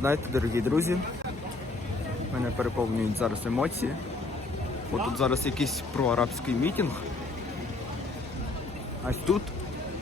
Знаєте, дорогі друзі, мене переповнюють зараз емоції. От тут зараз якийсь проарабський мітинг. А тут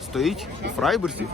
стоїть у Фрайбурзі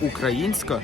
українська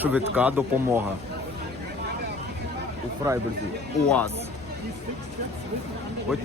швидка допомога. У Фрайбурзі УАЗ. От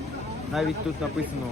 навіть тут написано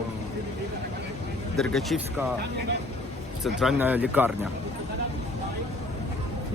Дергачівська центральна лікарня.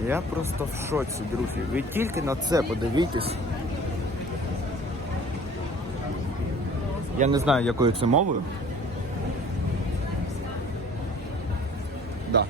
Я просто в шоці, друзі. Ви тільки на це подивіться. Я не знаю, якою це мовою. Да.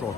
Шок.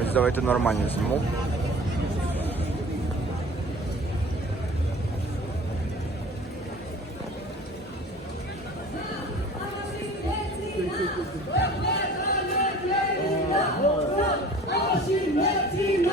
Ось давайте нормально зніму.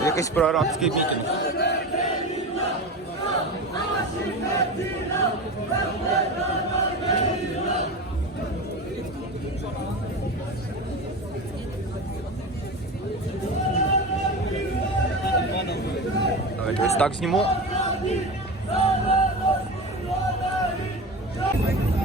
Якийсь проарабський мітинг. Давайте ось так зніму.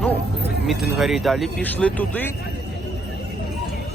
Ну, мітингарі далі пішли туди.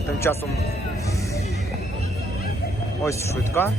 Тим часом ось швидка.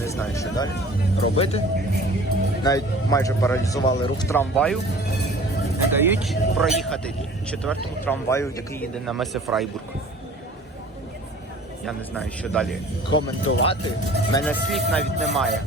Не знаю, що далі робити. Навіть майже паралізували рух трамваю. Дають проїхати четвертому трамваю, який їде на Месе Фрайбург. Я не знаю, що далі коментувати. У мене слів навіть немає.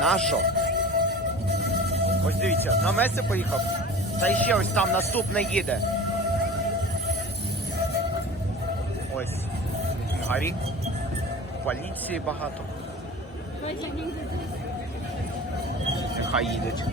Нащо? Ось дивіться, на Месе поїхав. Та ще ось там наступне їде. Ось. Гарі. Поліції багато. Нехай їдуть.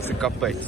Це капець.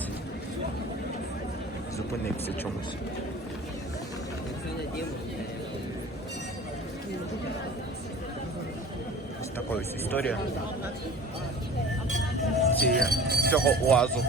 Зупинився чомусь. Ось така ось історія. Цього уазу.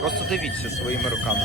Просто дивіться своїми руками.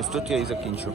Ось тут я і закінчу.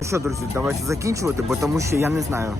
Ну що, друзі, давайте закінчувати, бо тому що я не знаю.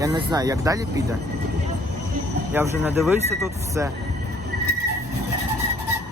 Я не знаю, як далі піде. Я вже надивився тут все.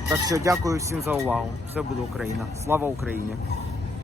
Так що дякую всім за увагу. Все буде Україна. Слава Україні!